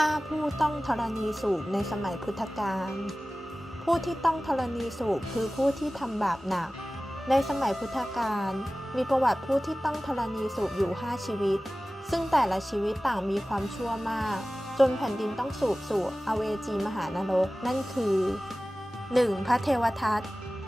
ห้าผู้ต้องธรณีสูบในสมัยพุทธกาล ผู้ที่ต้องธรณีสูบคือผู้ที่ทำบาปหนัก ในสมัยพุทธกาลมีประวัติผู้ที่ต้องธรณีสูบอยู่ 5 ชีวิต ซึ่งแต่ละชีวิตต่างมีความชั่วมาก จนแผ่นดินต้องสูบสู่อเวจีมหานรก นั่นคือ 1. พระเทวทัต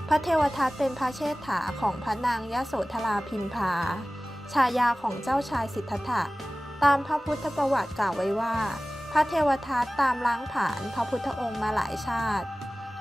พระเทวทัตเป็นพระเชษฐาของพระนางยโสธราพิมพา ฉายาของเจ้าชายสิทธัตถะ ตามพระพุทธประวัติกล่าวไว้ว่า ระเทวทัตตามล้างผลาญพระพุทธองค์มาหลายชาติ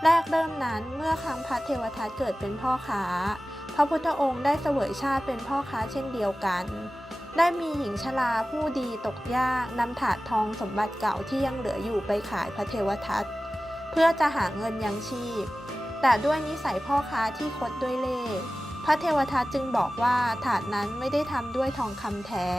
แรกเริ่มนั้นเมื่อครั้งพระเทวทัตเกิดเป็นพ่อค้า พระพุทธองค์ได้เสวยชาติเป็นพ่อค้าเช่นเดียวกัน ได้มีหญิงชราผู้ดีตกยากนำถาดทองสมบัติเก่าที่ยังเหลืออยู่ไปขายพระเทวทัตเพื่อจะหาเงินยังชีพ แต่ด้วยนิสัยพ่อค้าที่คดด้วยเล่ห์พระเทวทัตจึงบอกว่าถาดนั้นไม่ได้ทำด้วยทองคำแท้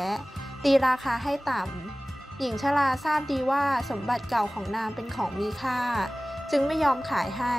ตีราคาให้ต่ำ หญิงชราทราบดีว่าสมบัติเก่าของนางเป็นของมีค่า จึงไม่ยอมขายให้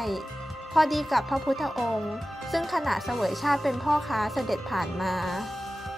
พอดีกับพระพุทธองค์ ซึ่งขณะเสวยชาติเป็นพ่อค้าเสด็จผ่านมา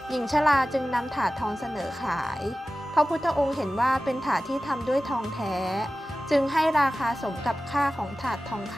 หญิงชราจึงนำถาดทองเสนอขาย พระพุทธองค์เห็นว่าเป็นถาดที่ทำด้วยทองแท้ จึงให้ราคาสมกับค่าของถาดทองค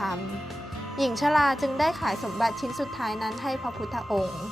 ำหญิงชราจึงได้ขายสมบัติชิ้นสุดท้ายนั้นให้พระพุทธองค์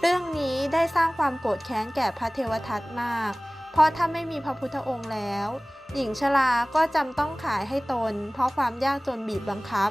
เรื่องนี้ได้สร้างความโกรธแค้นแก่พระเทวทัตมาก ราะถ้าไม่มีพระพุทธองค์แล้ว หญิงชราก็จำต้องขายให้ตน เพราะความยากจนบีบบังคับ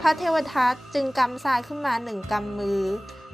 พระเทวทัตจึงกำทรายขึ้นมาหนึ่งกำมือ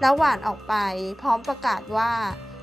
แล้วหวานออกไป พร้อมประกาศว่า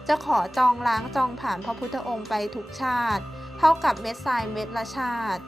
จะขอจองล้างจองผ่านพระพุทธองค์ไปทุกชาติ เท่ากับเม็ดทรายเม็ดละชาติ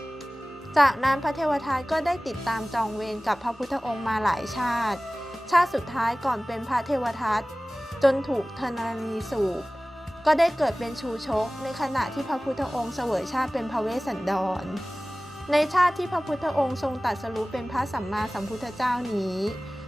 จากนั้นพระเทวทัตก็ได้ติดตามจองเวรกับพระพุทธองค์มาหลายชาติ ชาติสุดท้ายก่อนเป็นพระเทวทัตจนถูกธรณีสูบ ก็ได้เกิดเป็นชูชก ในขณะที่พระพุทธองค์เสวยชาติเป็นพระเวสสันดร ในชาติที่พระพุทธองค์ทรงตรัสรู้เป็นพระสัมมาสัมพุทธเจ้านี้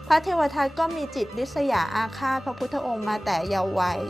พระเทวทัตก็มีจิตริษยาอาฆาตพระพุทธองค์มาแต่เยาว์วัย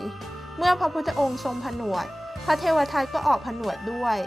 เมื่อพระพุทธองค์ทรงผนวด พระเทวทัตก็ออกผนวดด้วย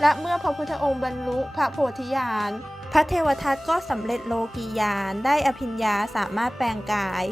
และเมื่อพระพุทธองค์บรรลุพระโพธิญาณ พระเทวทัตก็สำเร็จโลกียานได้อภิญญาสามารถแปลงกาย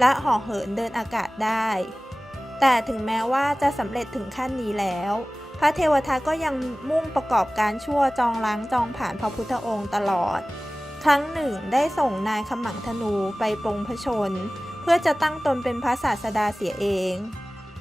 และห่อเหินเดินอากาศได้ แต่ถึงแม้ว่าจะสำเร็จถึงขั้นนี้แล้ว พระเทวทัตก็ยังมุ่งประกอบการชั่วจองล้างจองผ่านพระพุทธองค์ตลอด ครั้งหนึ่งได้ส่งนายขมังธนูไปปรงพชน เพื่อจะตั้งตนเป็นพระศาสดาเสียเอง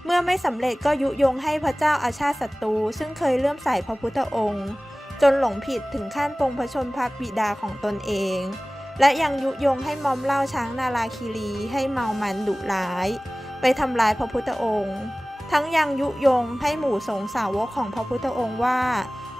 เมื่อไม่สำเร็จก็ยุยงให้พระเจ้าอาชาติศัตรูซึ่งเคยเลื่อมใสพระพุทธองค์ จนหลงผิดถึงขั้นปรงพชนพระบิดาของตนเองและยังยุยงให้มอมเหล่าช้างนาราคีรีให้เมามันดุร้าย ไปทำลายพระพุทธองค์ ทั้งยังยุยงให้หมู่สงสาวกของพระพุทธองค์ว่า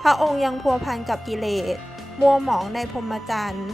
พระองค์ยังพัวพันกับกิเลส มัวหมองในพรหมจรรย์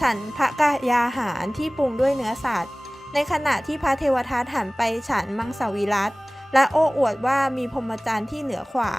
ฉันพระกายาหารที่ปรุงด้วยเนื้อสัตว์ ในขณะที่พระเทวทัตหันไปฉันมังสวิรัตและโอ้อวดว่ามีพรหมจรรย์ที่เหนือกว่า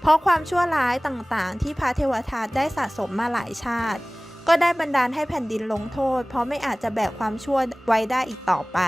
เพราะความชั่วร้ายต่างๆ ที่พระเทวทัตได้สะสมมาหลายชาติ ก็ได้บันดาลให้แผ่นดินลงโทษ เพราะไม่อาจจะแบกความชั่วไว้ได้อีกต่อไป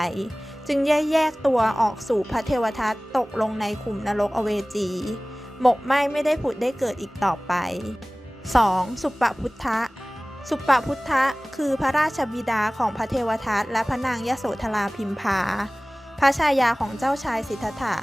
จึงแยกแยกตัวออกสู่พระเทวทัตตกลงในขุมนรกอเวจี หมกไหม้ไม่ได้ผุดได้เกิดอีกต่อไป 2. สุปปพุทธะ สุปปพุทธะคือพระราชบิดาของพระเทวทัตและพระนางยโสธราพิมพา พระชายาของเจ้าชายสิทธัตถะ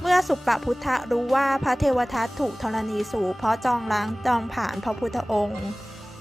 เมื่อสุปปพุทธะรู้ว่าพระเทวทัตถูกธรณีสูบเพราะจองล้างจองผ่านพระพุทธองค์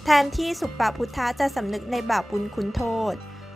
แทนที่สุปปพุทธะจะสำนึกในบาปบุญคุณโทษ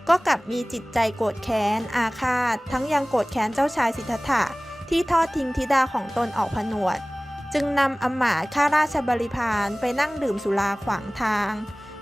ก็กลับมีจิตใจโกรธแค้น อาฆาต ทั้งยังโกรธแค้นเจ้าชายสิทธัตถะที่ทอดทิ้งธิดาของตนออกผนวด จึงนำอำมาตย์ข้าราชบริพารไปนั่งดื่มสุราขวางทาง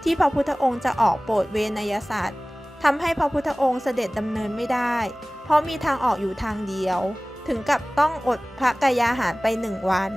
ที่พระพุทธองค์จะออกโปรดเวนยสัตว์ทำให้พระพุทธองค์เสด็จดำเนินไม่ได้ เพราะมีทางออกอยู่ทางเดียว ถึงกับต้องอดพระกายาหารไปหนึ่งวัน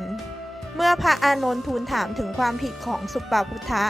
เมื่อพระอานนท์ทูลถามถึงความผิดของสุปปพุทธะ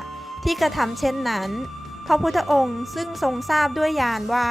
ที่กระทำเช่นนั้น พระพุทธองค์ซึ่งทรงทราบด้วยญาณว่า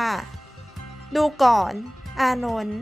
ดูก่อน อานนท์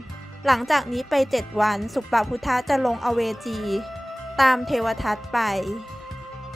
หลังจากนี้ไปเจ็ดวันสุปปพุทธะจะลงอเวจี ตามเทวทัตไป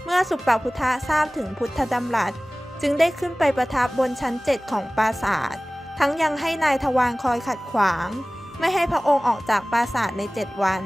เมื่อสุปปพุทธะทราบถึงพุทธดำรัส จึงได้ขึ้นไปประทับบนชั้นเจ็ดของปราสาททั้งยังให้นายทวารคอยขัดขวาง ไม่ให้พระองค์ออกจากปราสาทในเจ็ดวัน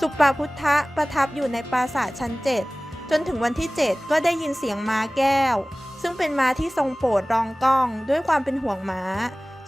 สุปปพุทธะประทับอยู่ในปราสาทชั้นเจ็ดจนถึงวันที่7ก็ได้ยินเสียงม้าแก้ว ซึ่งเป็นม้าที่ทรงโปรดรองก้องด้วยความเป็นห่วงม้า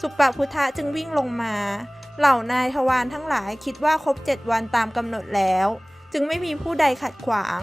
สุปปพุทธะจึงวิ่งลงมา เหล่านายทวารทั้งหลายคิดว่าครบ7วันตามกำหนดแล้ว จึงไม่มีผู้ใดขัดขวาง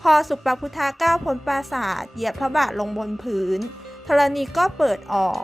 พอสุปพุทธาก้าวพ้นปราสาทเหยียบพระบาทลงบนพื้นธรณีก็เปิดออก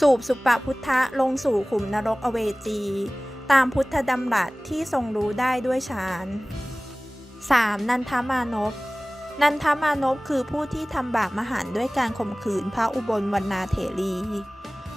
สูบสุปพุทธะลงสู่ขุมนรกอเวจี ตามพุทธดำรัสที่ทรงรู้ได้ด้วยฌาน 3. นันทามานพ นันทมานพคือผู้ที่ทำบาปมหันด้วยการข่มขืนพระอุบลวรรณาเถรี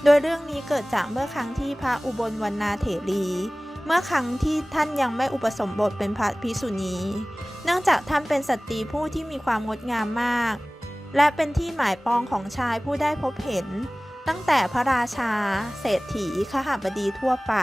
โดยเรื่องนี้เกิดจากเมื่อครั้งที่พระอุบลวรรณาเถรี เมื่อครั้งที่ท่านยังไม่อุปสมบทเป็นพระภิกษุณี เนื่องจากท่านเป็นสตรีผู้ที่มีความงดงามมาก และเป็นที่หมายปองของชายผู้ได้พบเห็น ตั้งแต่พระราชา เศรษฐีขหบดีทั่วไป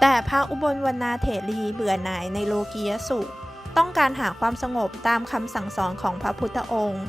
แต่พระอุบลวรรณาเถรีเบื่อหน่ายในโลกียสุข ต้องการหาความสงบตามคำสั่งสอนของพระพุทธองค์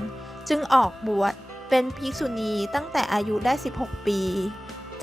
จึงออกบวชเป็นภิกษุณีตั้งแต่อายุได้ 16 ปี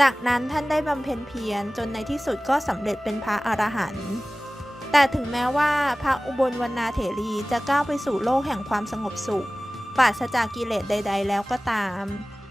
จากนั้นท่านได้บำเพ็ญเพียรจนในที่สุดก็สำเร็จเป็นพระอรหันต์แต่ถึงแม้ว่าพระอุบลวรรณาเถรีจะก้าวไปสู่โลกแห่งความสงบสุขปราศจากกิเลสใด ๆ แล้วก็ตาม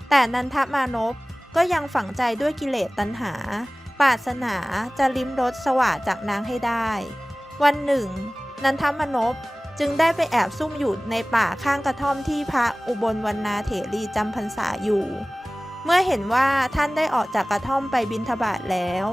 แต่นันทมานพก็ยังฝังใจด้วยกิเลสตัณหา ปรารถนาจะลิ้มรสสวาจากนางให้ได้ วันหนึ่ง นันทมนพจึงได้ไปแอบซุ่มอยู่ในป่าข้างกระท่อมที่พระอุบลวรรณาเถรีจำพรรษาอยู่ เมื่อเห็นว่าท่านได้ออกจากกระท่อมไปบิณฑบาตแล้ว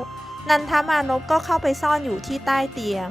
นันทมานพก็เข้าไปซ่อนอยู่ที่ใต้เตียง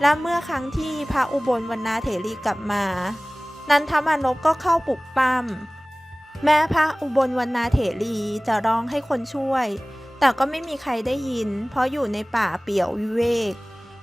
และเมื่อครั้งที่พระอุบลวรรณาเถรีกลับมา นันทมานพก็เข้าปลุกปั้มแม้พระอุบลวรรณาเถรีจะร้องให้คนช่วย แต่ก็ไม่มีใครได้ยิน เพราะอยู่ในป่าเปี่ยววิเวก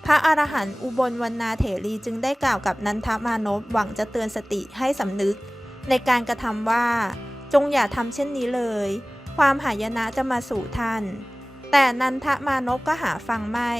พระอรหันต์อุบลวรรณาเถรีจึงได้กล่าวกับนันทมานพหวังจะเตือนสติให้สำนึก ในการกระทำว่า จงอย่าทำเช่นนี้เลย ความหายนะจะมาสู่ท่าน แต่นันทมานพก็หาฟังไม่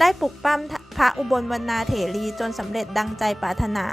ได้ปลุกปั้มพระอุบลวรรณาเถรีจนสำเร็จดังใจปรารถนา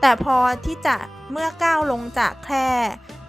แต่พอที่จะเมื่อก้าวลงจากแคร่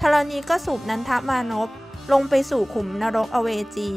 ธรณีก็สูบนันทมานพลงไปสู่ขุมนรกอเวจี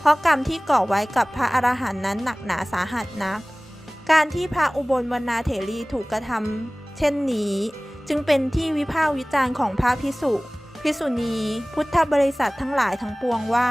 เพราะกรรมที่ก่อไว้กับพระอรหันต์นั้นหนักหนาสาหัสนัก การที่พระอุบลวรรณาเถรีถูกกระทำเช่นนี้ จึงเป็นที่วิพากษ์วิจารณ์ของพระพิสุพิสุณี พุทธบริษัททั้งหลายทั้งปวงว่า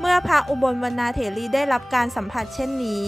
เมื่อพระอุบลวรรณาเถรีได้รับการสัมผัสเช่นนี้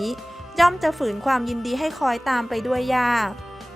ย่อมจะฝืนความยินดีให้คอยตามไปด้วยยาก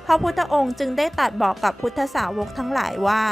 พระพุทธองค์จึงได้ตรัดบอกกับพุทธสาวกทั้งหลายว่า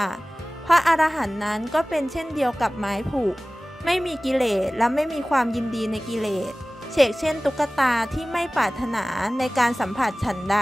พระอรหันต์นั้นก็เป็นเช่นเดียวกับไม้ผูก ไม่มีกิเลสและไม่มีความยินดีในกิเลสเฉกเช่น ตุ๊กตาที่ไม่ปรารถนาในการสัมผัสฉันใด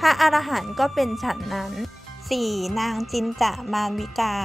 พระอรหันต์ก็เป็นฉันนั้น 4. นางจินจะมารวิกา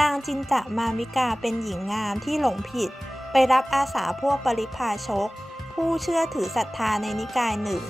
นางจินจะมารวิกาเป็นหญิงงามที่หลงผิด ไปรับอาสาพวกปริพาชก ผู้เชื่อถือศรัทธาในนิกายหนึ่ง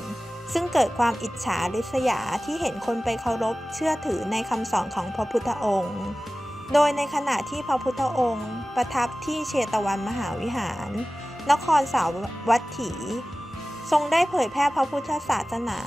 ซึ่งเกิดความอิจฉาริษยาที่เห็นคนไปเคารพเชื่อถือในคำสอนของพระพุทธองค์ โดยในขณะที่พระพุทธองค์ ประทับที่เชตวันมหาวิหาร นครสาวัตถี ทรงได้เผยแพร่พระพุทธศาสนา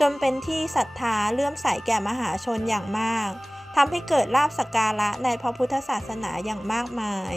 จนเป็นที่ศรัทธาเลื่อมใสแก่มหาชนอย่างมากทำให้เกิดลาบสกการะในพระพุทธศาสนาอย่างมากมาย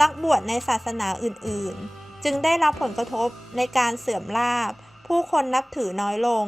นักบวชในศาสนาอื่นๆ จึงได้รับผลกระทบในการเสื่อมลาบ ผู้คนนับถือน้อยลง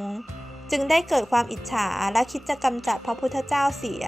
จึงได้เกิดความอิจฉาและคิดจะกำจัดพระพุทธเจ้าเสีย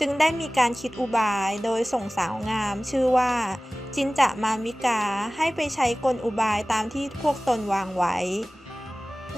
จึงได้มีการคิดอุบายโดยส่งสาวงาม ชื่อว่า จินจะมามิกาให้ไปใช้กลอุบายตามที่พวกตนวางไว้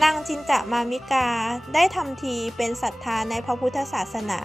นางจินจะมามิกาได้ทำทีเป็นศรัทธาในพระพุทธศาสนา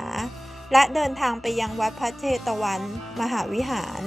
และเดินทางไปยังวัดพระเชตวัน มหาวิหาร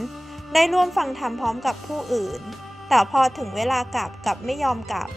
ได้ร่วมฟังธรรมพร้อมกับผู้อื่น แต่พอถึงเวลากลับกลับไม่ยอมกลับ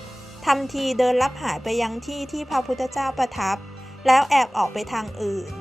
ทำทีเดินลับหายไปยังที่ที่พระพุทธเจ้าประทับ แล้วแอบออกไปทางอื่น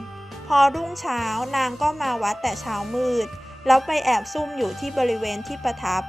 พอรุ่งเช้านางก็มาวัดแต่เช้ามืด แล้วไปแอบซุ่มอยู่ที่บริเวณที่ประทับ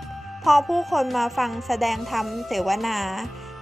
พอผู้คนมาฟังแสดงธรรมเสวนา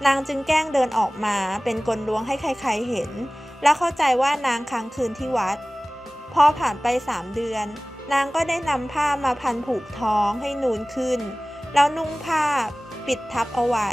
นางจึงแกล้งเดินออกมาเป็นกลลวงให้ใครๆเห็น และเข้าใจว่านางค้างคืนที่วัด พอผ่านไปสามเดือน นางก็ได้นำผ้ามาพันผูกท้องให้นูนขึ้น แล้วนุ่งผ้าปิดทับเอาไว้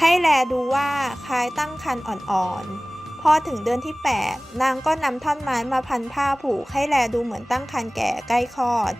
ให้แลดูว่าคล้ายตั้งครรภ์อ่อนๆ พอถึงเดือนที่ 8 นางก็นำท่อนไม้มาพันผ้าผูกให้แลดูเหมือนตั้งครรภ์แก่ใกล้คลอด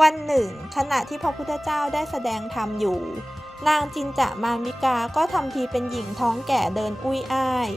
วันหนึ่ง ขณะที่พระพุทธเจ้าได้แสดงธรรมอยู่ นางจินจะมามิกาก็ทำทีเป็นหญิงท้องแก่เดินอุ้ยอ้าย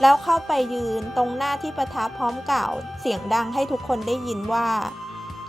แล้วเข้าไปยืนตรงหน้าที่ประทับพร้อมกล่าว เสียงดังให้ทุกคนได้ยินว่า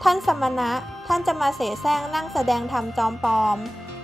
ท่านสมณะท่านจะมาเสแสร้งนั่งแสดงธรรมจอมปลอม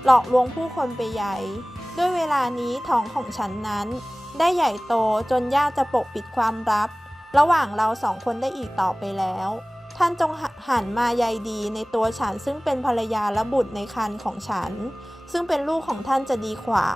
หลอกลวงผู้คนไปใหญ่ ด้วยเวลานี้ท้องของฉันนั้น ได้ใหญ่โตจนยากจะปกปิดความลับ ระหว่างเราสองคนได้อีกต่อไปแล้ว ท่านจงหันมาใยดีในตัวฉันซึ่งเป็นภรรยาและบุตรในครรภ์ของฉัน ซึ่งเป็นลูกของท่านจะดีกว่า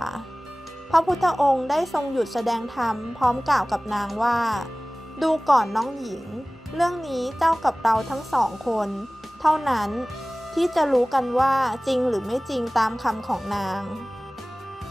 พระพุทธองค์ได้ทรงหยุดแสดงธรรมพร้อมกล่าวกับนางว่า ดูก่อนน้องหญิง เรื่องนี้เจ้ากับเราทั้งสองคน เท่านั้นที่จะรู้กันว่าจริงหรือไม่จริงตามคำของนาง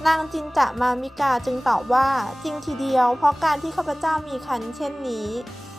นางจินจะมามิกาจึงตอบว่าจริงทีเดียว เพราะการที่ข้าพเจ้ามีคันเช่นนี้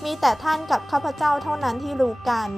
มีแต่ท่านกับข้าพเจ้าเท่านั้นที่รู้กัน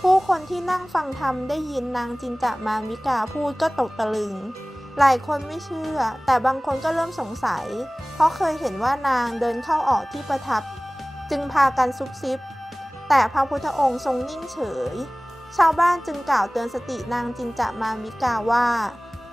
ผู้คนที่นั่งฟังธรรมได้ยินนางจินจะมามิกาพูดก็ตกตะลึง หลายคนไม่เชื่อ แต่บางคนก็เริ่มสงสัย เพราะเคยเห็นว่านางเดินเข้าออกที่ประทับ จึงพากันซุบซิบ แต่พระพุทธองค์ทรงนิ่งเฉย ชาวบ้านจึงกล่าวเตือนสตินางจินจะมามิกาว่า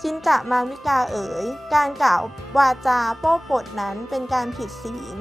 จินจะมามิกาเอ๋ย การกล่าววาจาโป้ปดนั้นเป็นการผิดศีล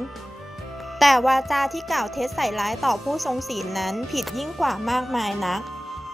แต่วาจาที่กล่าวเท็จใส่ร้ายต่อผู้ทรงศีลนั้นผิดยิ่งกว่ามากมายนัก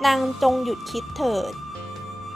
นางจงหยุดคิดเถิด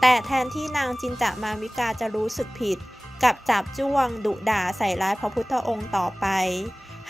แต่แทนที่นางจินจะมามิกาจะรู้สึกผิด กับจับจ้วงดุด่าใส่ร้ายพระพุทธองค์ต่อไป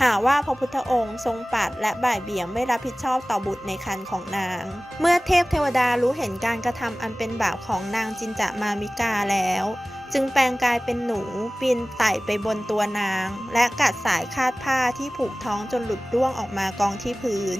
หาว่าพระพุทธองค์ทรงปัดและบ่ายเบี่ยงไม่รับผิดชอบต่อบุตรในคันของนาง เมื่อเทพเทวดารู้เห็นการกระทำอันเป็นบาปของนางจินจะมามิกาแล้ว จึงแปลงกายเป็นหนูปีนไต่ไปบนตัวนาง และกัดสายคาดผ้าที่ผูกท้องจนหลุดร่วงออกมากองที่พื้น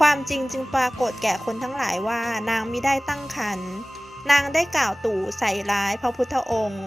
ความจริงจึงปรากฏแก่คนทั้งหลายว่านางมิได้ตั้งครรภ์นางได้กล่าวตู่ใส่ร้ายพระพุทธองค์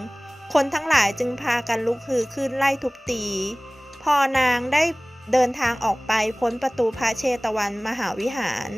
คนทั้งหลายจึงพากันลุกฮือขึ้นไล่ทุบตี อนางได้เดินทางออกไปพ้นประตูพระเชตวันมหาวิหาร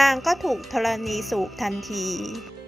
นางก็ถูกธรณีสูบทันที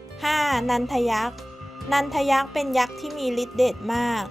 5. นันทยักษ์ นันทยักษ์เป็นยักษ์ที่มีฤทธิ์เดชมาก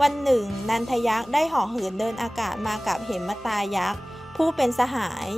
วันหนึ่ง นันทยักษ์ได้ห่อเหินเดินอากาศมากับเหมตายักษ์ ผู้เป็นสหาย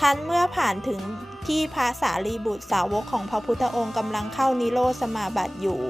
คันเมื่อผ่านถึงที่พระสารีบุตรสาวกของพระพุทธองค์กำลังเข้านิโรธสมาบัติอยู่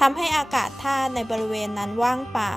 ทำให้อากาศท่าในบริเวณนั้นว่างเปล่า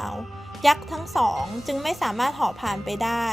ยักษ์ทั้งสองจึงไม่สามารถเหาะผ่านไปได้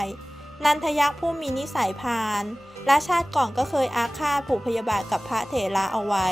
นันทยักษ์ผู้มีนิสัยพาลและชาติก่อนก็เคยอาฆาตผูกพยาบาทกับพระเถระเอาไว้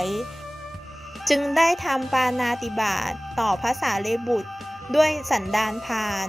จึงได้ทำปานาติบาตต่อพระสารีบุตรด้วยสันดานพาล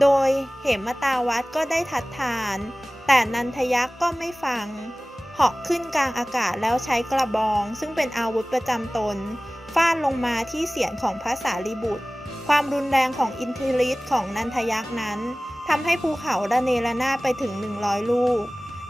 โดยเหมตาวัดก็ได้ทัดทาน แต่นันทยักษ์ก็ไม่ฟัง เหาะขึ้นกลางอากาศแล้วใช้กระบอง ซึ่งเป็นอาวุธประจำตน ฟาดลงมาที่เสียนของพระสารีบุตร ความรุนแรงของอินทริศของนันทยักษ์นั้นทำให้ภูเขาระเนระนาไปถึง 100 ลูก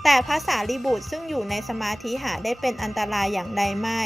แต่พระสารีบุตรซึ่งอยู่ในสมาธิหาได้เป็นอันตรายอย่างใดไม่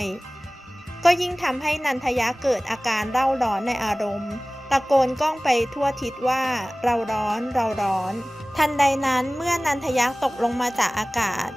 ก็ยิ่งทำให้นันทยักษ์เกิดอาการเร่าร้อนในอารมณ์ ตะโกนก้องไปทั่วทิศว่าเราร้อนเราร้อน ทันใดนั้นเมื่อนันทยักษ์ตกลงมาจากอากาศ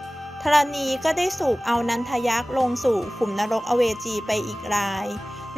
ธรณีก็ได้สูบเอานันทยักษ์ลงสู่ขุมนรกอเวจีไปอีกราย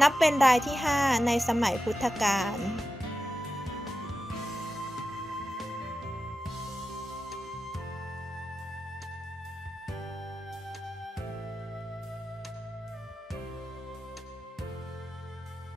นับเป็นรายที่ 5 ในสมัยพุทธกาล